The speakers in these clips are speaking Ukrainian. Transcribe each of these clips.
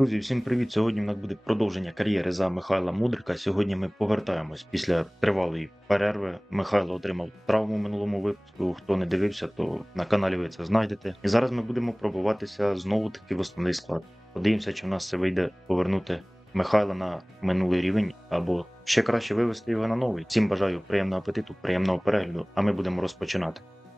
Друзі, всім привіт! Сьогодні в нас буде продовження кар'єри за Михайла Мудрика. Сьогодні ми повертаємось після тривалої перерви. Михайло отримав травму в минулому випуску. Хто не дивився, то на каналі ви це знайдете. І зараз ми будемо пробуватися знову таки в основний склад. Подивимося, чи в нас це вийде повернути Михайла на минулий рівень, або ще краще вивести його на новий. Всім бажаю приємного апетиту, приємного перегляду, а ми будемо розпочинати.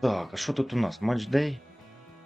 Так, а що тут у нас? Матчдей.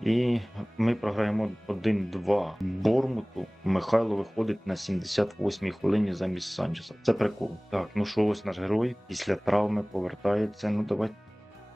І ми програємо 1-2 Бормуту. Михайло виходить на 78-й хвилині замість Санчеса. Це прикол. Так, ну що ось наш герой після травми повертається. Ну давай.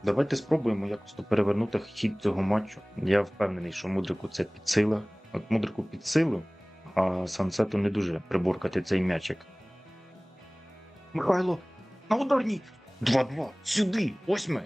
Давайте спробуємо якось то перевернути хід цього матчу. Я впевнений, що мудрику це під сила. От мудрику під силу, а Сансету не дуже приборкати цей м'ячик. Михайло, на ударній! 2-2! Сюди! Ось ми!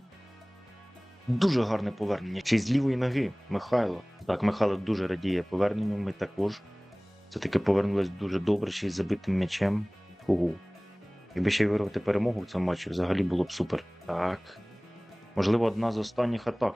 Дуже гарне повернення. Чи з лівої ноги Михайло. Так, Михайло дуже радіє поверненню. Ми також. Це таки повернулись дуже добре, ще й забитим м'ячем. Угу. Якби ще й вирвати перемогу в цьому матчі, взагалі було б супер. Так. Можливо, одна з останніх атак.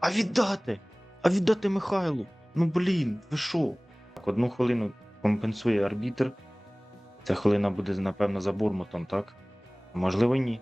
А віддати! А віддати Михайлу! Ну блін, ви що? Так, одну хвилину компенсує арбітр. Ця хвилина буде, напевно, за Бурмотом, так? Можливо, ні.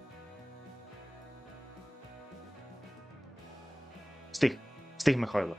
Встиг, Михайло.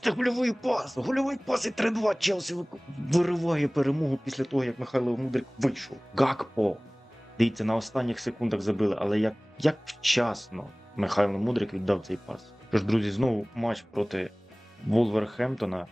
Це гольовий пас! Гольовий пас і 3-2 Челсі вириває перемогу після того, як Михайло Мудрик вийшов. Гакпо. Дивіться, на останніх секундах забили, але як, як вчасно Михайло Мудрик віддав цей пас. Тож, друзі, знову матч проти Вулверхемптона.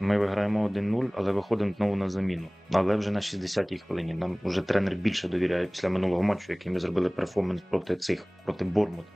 Ми виграємо 1-0, але виходимо знову на заміну. Але вже на 60-й хвилині. Нам вже тренер більше довіряє після минулого матчу, який ми зробили перформанс проти цих, проти Бормута.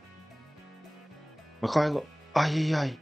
Михайло. Ай-яй-яй.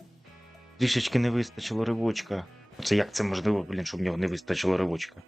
Трішечки не вистачило ривочка. Оце як це можливо, блін, щоб в нього не вистачило ривочка.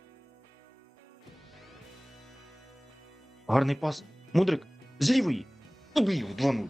Гарний пас. Мудрик. З лівої. Убив його 2-0.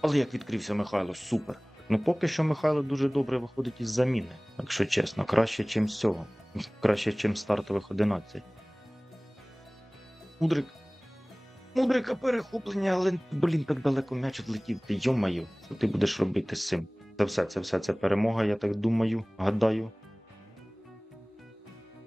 Але як відкрився Михайло, супер. Ну поки що Михайло дуже добре виходить із заміни, якщо чесно, краще, чим з цього. Краще, чим стартових 11. Мудрик. Мудрика перехоплення, але блін, так далеко м'яч відлетів. Ти йомаю, що ти будеш робити з цим? Це все, це все, це перемога, я так думаю, гадаю.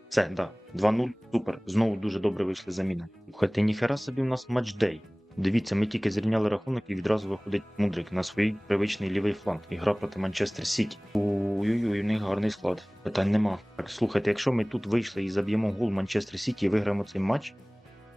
Все, да. 2-0, супер. Знову дуже добре вийшли заміни. Слухайте, ніхера собі у нас матчдей. Дивіться, ми тільки зрівняли рахунок і відразу виходить Мудрик на свій привичний лівий фланг. І гра проти Манчестер Сіті. Ой-ой-ой, у них гарний склад. Питань нема. Так, слухайте, якщо ми тут вийшли і заб'ємо гол Манчестер Сіті і виграємо цей матч,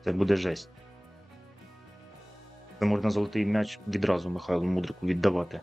це буде жесть. Можна золотий м'яч відразу Михайлу Мудрику віддавати.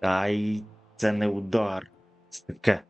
Ай, це не удар. Це таке.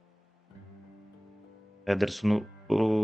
Едерсону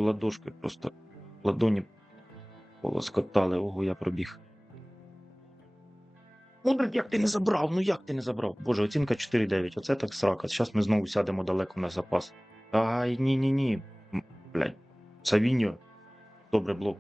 ладошки просто ладоні полоскотали. Ого, я пробіг. Мудрик, як ти не забрав? Ну як ти не забрав? Боже, оцінка 4-9. Оце так срака. Зараз ми знову сядемо далеко на запас. Ай, ні-ні-ні. М, Блядь. Савіньо. Добре блок.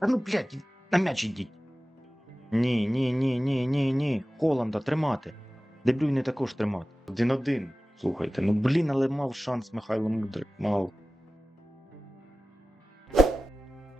А ну, блядь, на м'яч ідіть. Ні, ні, ні, ні, ні, ні. Холланда тримати. Дебрюйне також тримати. Один-один. Слухайте, ну блін, але мав шанс Михайло Мудрик. Мав.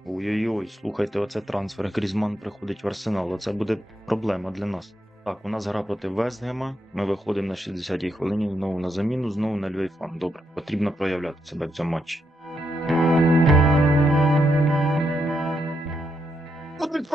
Ой-ой-ой, слухайте, оце трансфер. Грізман приходить в арсенал. Оце буде проблема для нас. Так, у нас гра проти Вестгема. Ми виходимо на 60-й хвилині знову на заміну, знову на львий фан. Добре, потрібно проявляти себе в цьому матчі.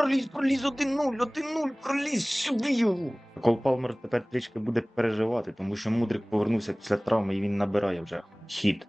Проліз, проліз 1-0, 1-0, проліз сюди його. Кол Палмер тепер трішки буде переживати, тому що Мудрик повернувся після травми і він набирає вже хід.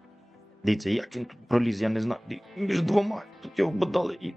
Дивіться, як він тут проліз, я не знаю. Між двома тут його бодали і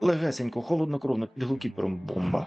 легесенько, холоднокровно під голкіпером бомба.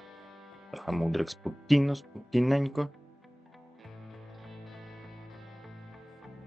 А Мудрик спокійно, спокійненько.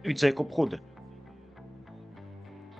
Дивіться, як обходить.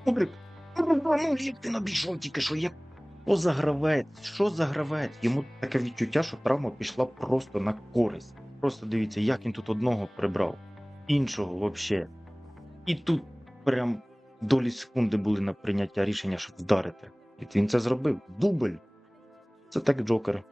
Мудрик, ну як ти набійшов тільки що, як що за гравець? Що за гравець? Йому таке відчуття, що травма пішла просто на користь. Просто дивіться, як він тут одного прибрав, іншого взагалі. І тут прям долі секунди були на прийняття рішення, щоб вдарити. І він це зробив. Дубль. Це так Джокер.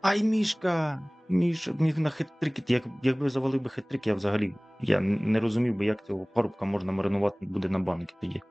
Ай, мішка! Міш, міг на хитрики. Як, якби завалив би хитрик, я взагалі я не розумів би, як цього парубка можна маринувати буде на банки тоді.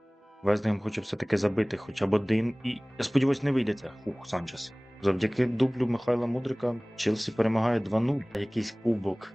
Вездегем хоче все-таки забити хоча б один. І я сподіваюся, не вийде це. Санчес. Завдяки дублю Михайла Мудрика Челсі перемагає 2-0. Якийсь кубок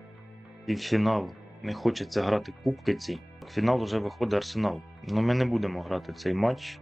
і фінал. Не хочеться грати кубки ці. Фінал вже виходить Арсенал. Ну ми не будемо грати цей матч.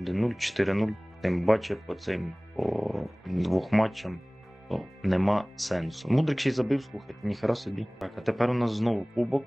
1-0, 4-0. Тим паче по цим по двох матчам то нема сенсу. Мудрик ще й забив, слухайте, ніхера собі. Так, а тепер у нас знову кубок.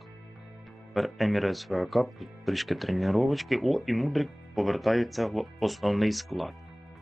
Тепер FA Cup, трішки тренувачки. О, і Мудрик повертається в основний склад.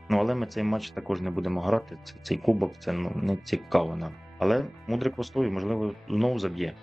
Ну, але ми цей матч також не будемо грати. Це, цей кубок це ну, не цікаво нам. Але Мудрик постою, можливо, знову заб'є.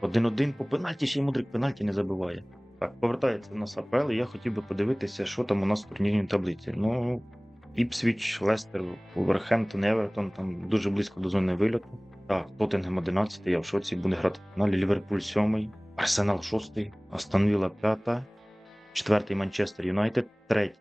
Один-один по пенальті, ще й Мудрик пенальті не забиває. Так, повертається в нас АПЛ, і я хотів би подивитися, що там у нас в турнірній таблиці. Ну, Іпсвіч, Лестер, Вулверхемптон, Евертон, там дуже близько до зони вильоту. Так, Тоттенгем 11, я в шоці буде грати в фіналі. Ліверпуль 7, Арсенал 6, Астон Вілла 5, 4 Манчестер Юнайтед, 3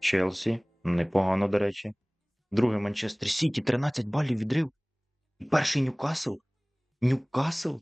Челсі, непогано, до речі. Друге Манчестер Сіті, 13 балів відрив. І перший Ньюкасл. Ньюкасл?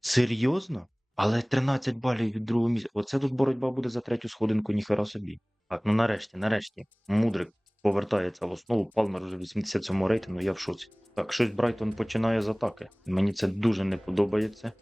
Серйозно? Але 13 балів від другого місця. Оце тут боротьба буде за третю сходинку, ніхера собі. Так, ну нарешті, нарешті. Мудрик повертається в основу. Палмер вже 87 рейтингу, я в шоці. Так, щось Брайтон починає з атаки. Мені це дуже не подобається.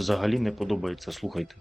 Взагалі не подобається, слухайте.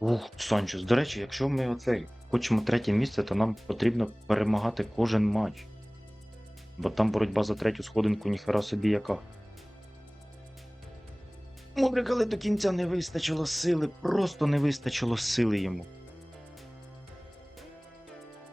Ух, Санчес. До речі, якщо ми оцей хочемо третє місце, то нам потрібно перемагати кожен матч. Бо там боротьба за третю сходинку ніхера собі яка. Мудрик, але до кінця не вистачило сили, просто не вистачило сили йому.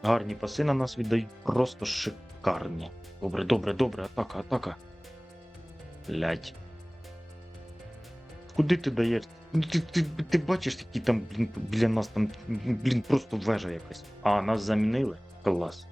Гарні паси на нас віддають, просто шикарні. Добре, добре, добре, атака, атака. Блять. Куди ти даєш? Ну ти, ти, ти бачиш, які там, блін, біля нас там, блін, просто вежа якась. А, нас замінили? Клас.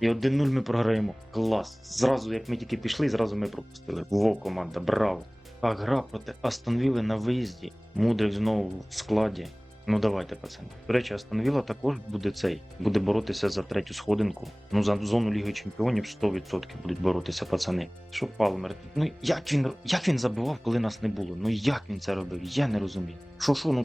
І 1-0 ми програємо. Клас. Зразу, як ми тільки пішли, зразу ми пропустили. Во, команда, браво. А гра проти Астон Вілли на виїзді. Мудрик знову в складі. Ну давайте, пацани. До речі, Астон Вілла також буде цей, буде боротися за третю сходинку. Ну, за зону Ліги Чемпіонів 100% будуть боротися пацани. Що Палмер? Ну як він як він забивав, коли нас не було? Ну як він це робив? Я не розумію. Що що, ну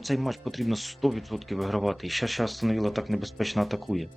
цей матч потрібно 100% вигравати. І ще ще Астон Вілла так небезпечно атакує.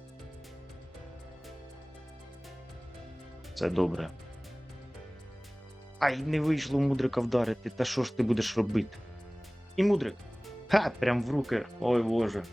Це добре. Ай, не вийшло Мудрика вдарити. Та що ж ти будеш робити? І Мудрик. Ха, прям в руки. Ой боже.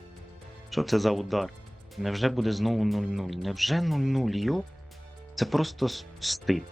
Що це за удар? Невже буде знову 0-0? Невже 0-0, йо? Це просто с- стид.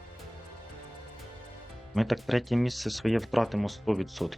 Ми так третє місце своє втратимо 100%.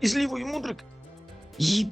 І з лівою Мудрик. І...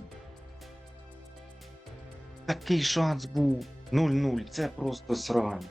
Такий шанс був. 0-0. Це просто срань.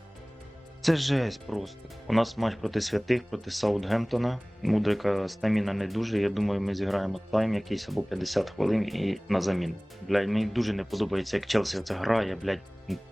Це жесть просто. У нас матч проти святих, проти Саутгемптона. Мудрика стаміна не дуже. Я думаю, ми зіграємо тайм якийсь або 50 хвилин і на заміну. Блядь, мені дуже не подобається, як Челсі це грає, блядь,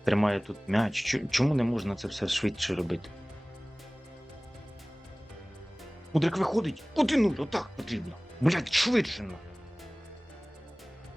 тримає тут м'яч. Чому не можна це все швидше робити? Мудрик виходить. 1-0, отак потрібно. Блядь, швидше.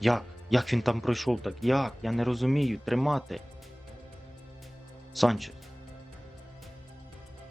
Як? Як він там пройшов так? Як? Я не розумію. Тримати. Санчес.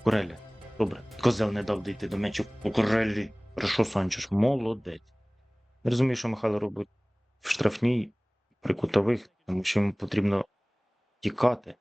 Куреля. Добре. Козел не дав дійти до м'ячу. Курелі. Хорошо, Санчеш. Молодець. Не розумію, що Михайло робить в штрафній при кутових, тому що йому потрібно тікати.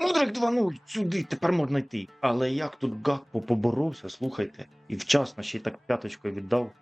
Мудрик 2-0, сюди, тепер можна йти. Але як тут Гакпо поборовся, слухайте, і вчасно ще й так п'яточкою віддав.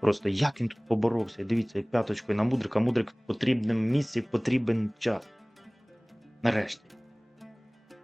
Просто як він тут поборовся. Дивіться, п'яточкою на Мудрика. Мудрик в потрібному місці, потрібен час. Нарешті.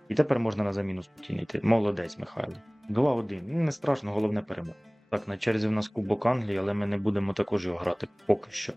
І тепер можна на заміну спокійно йти. Молодець, Михайло. 2-1. Ну, Не страшно, головне перемога. Так, на черзі в нас Кубок Англії, але ми не будемо також його грати поки що.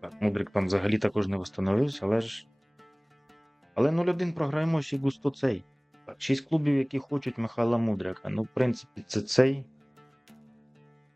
Так, Мудрик там взагалі також не встановився, але ж. Але 0-1 програємо ще густо цей. Так, 6 клубів, які хочуть Михайла Мудрика. Ну, в принципі, це цей.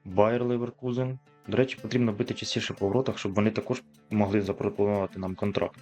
Байер Леверкузен. До речі, потрібно бити частіше по воротах, щоб вони також могли запропонувати нам контракт.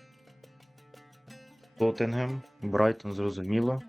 Тоттенгем, Брайтон, зрозуміло.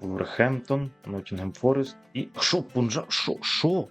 Вулверхемптон, Ноттінгем Форест і. Що, Пунджа? Що? Що?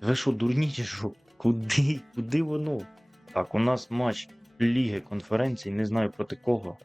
Ви що, дурні чи що? Куди? Куди воно? Так, у нас матч Ліги конференції, не знаю проти кого,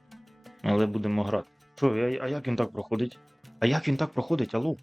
але будемо грати. Що, а, а як він так проходить? А як він так проходить, алло?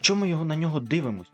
Чому ми його на нього дивимось?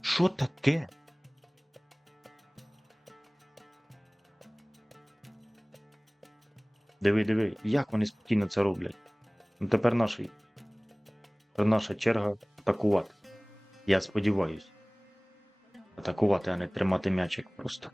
Що таке? Диви, диви, як вони спокійно це роблять. Ну тепер наша, наша черга атакувати. Я сподіваюсь. Атакувати, а не тримати м'ячик просто.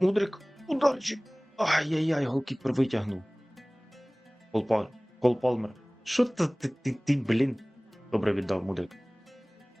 Мудрик, ударчик. Ай-яй-яй, голкіпер витягнув. Кол, Кол Палмер. Що ти, ти, ти, ти, блін? Добре віддав, мудрик.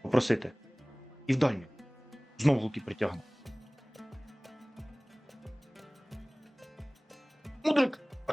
Попросити. І в дальню. Знову голкіпер тягне.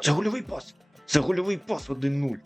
Це гольовий пас. Це гольовий пас 1-0.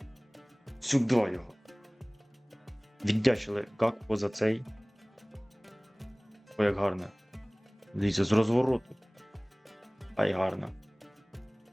Сюди його. Віддячили Гакпо за цей. О, як гарно. Дивіться, з розвороту. Ай гарно.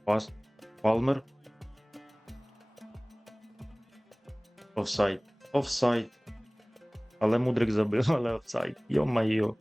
Пас. Палмер. Офсайд. Офсайд. Але Мудрик забив, але офсайд. Йо-майо.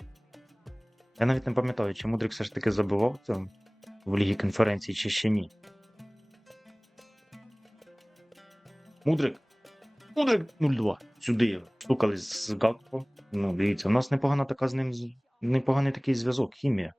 Я навіть не пам'ятаю, чи Мудрик все ж таки забивав це в Лігі конференції, чи ще ні. Мудрик. Мудрик 0-2. Сюди стукались з Гакпо. Ну, дивіться, у нас непогана така з ним непоганий такий зв'язок, хімія.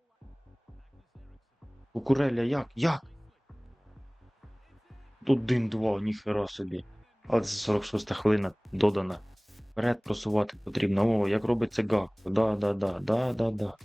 Кукуреля як? Як? Один-два, ніхера собі. Але це 46 хвилина додана. Вперед просувати потрібно. О, як робить це Гакпо. Да, да, да, да, да, да.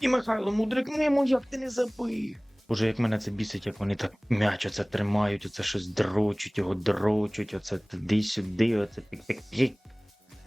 І Михайло Мудрик, Немо, як ти не забив? Боже, як мене це бісить, як вони так м'яч оце тримають, оце щось дрочуть, його дрочуть, оце туди-сюди, оце пік-пік-пік.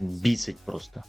Бісить просто.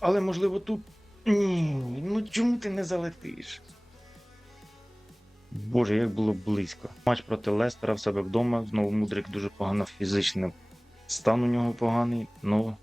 Але можливо тут. Ні, ну чому ти не залетиш? Боже, як було близько. Матч проти Лестера в себе вдома. Знову Мудрик дуже погано фізичний стан у нього поганий. Ну,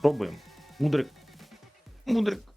пробуємо. Мудрик. Мудрик.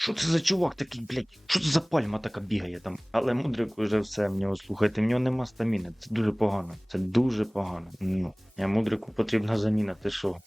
Що це за чувак такий, блядь? Що це за пальма така бігає там? Але Мудрик уже все в нього слухайте, в нього нема стаміни. Це дуже погано. Це дуже погано. Ну, а Мудрику потрібна заміна, ти що?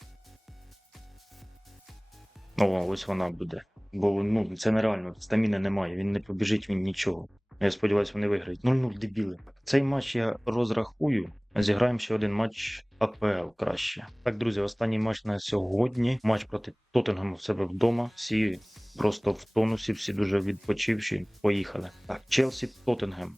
О, ось вона буде. Бо ну, це нереально, стаміни немає, він не побіжить, він нічого. Я сподіваюся, вони виграють. 0-0, дебіли. Цей матч я розрахую. Зіграємо ще один матч АПЛ краще. Так, друзі, останній матч на сьогодні. Матч проти Тоттенгему в себе вдома. Всі просто в тонусі, всі дуже відпочивші. Поїхали. Так, Челсі Тоттенгем.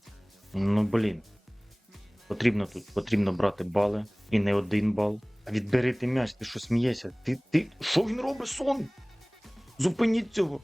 Ну блін. Потрібно тут, потрібно брати бали. І не один бал. А відбери ти м'яч, ти що смієшся? Ти, ти. Що він робить, сон? Зупиніть цього.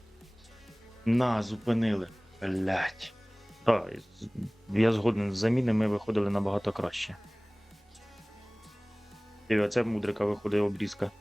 На, зупинили. Блять. Так, я згоден з заміни, ми виходили набагато краще. І оце мудрика виходить обрізка.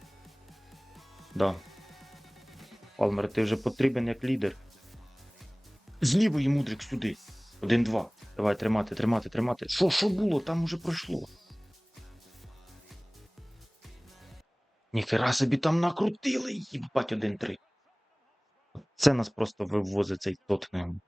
Да. Палмер, ти вже потрібен як лідер. З лівої мудрик сюди. Один-два. Давай тримати, тримати, тримати. Що, що було? Там уже пройшло. Ніхера собі там накрутили, їбать один-три. Це нас просто вивозить цей Тоттенхем.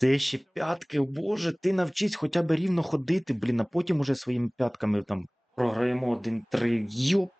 Це ще п'ятки, боже, ти навчись хоча б рівно ходити, блін, а потім уже своїми п'ятками там програємо 1-3. Йоп.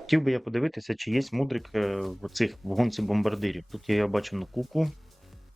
Хотів би я подивитися, чи є мудрик е, в цих в гонці бомбардирів. Тут я бачу на куку,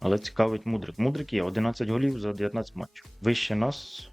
але цікавить мудрик. Мудрик є 11 голів за 19 матчів. Вище нас.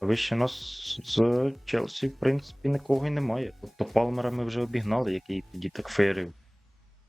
Вище нас з Челсі, в принципі, нікого й немає. Тобто Палмера ми вже обігнали, який тоді так феєрив.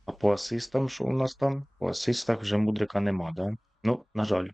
А по асистам, що у нас там? По асистах вже мудрика нема, да? Ну, на жаль.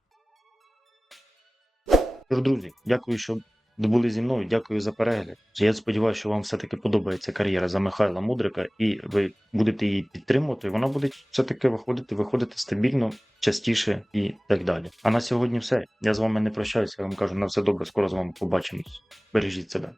Тож, друзі, дякую, що були зі мною. Дякую за перегляд. Я сподіваюся, що вам все-таки подобається кар'єра за Михайла Мудрика, і ви будете її підтримувати. і Вона буде все-таки виходити, виходити стабільно, частіше і так далі. А на сьогодні все. Я з вами не прощаюся. Я вам кажу на все добре. Скоро з вами побачимось. Бережіть себе.